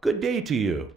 Good day to you.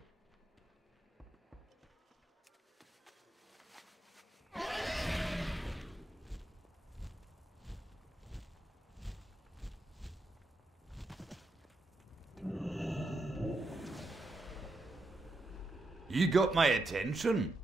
You got my attention.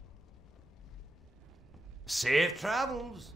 Safe travels.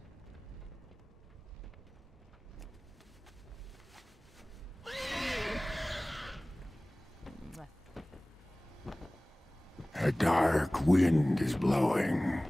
Dark wind is blowing.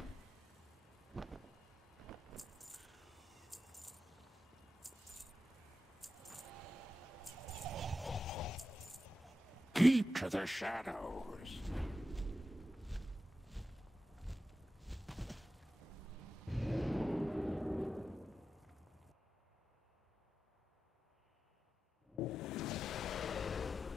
Keep to the shadows.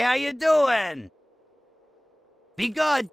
How you doing? Be good.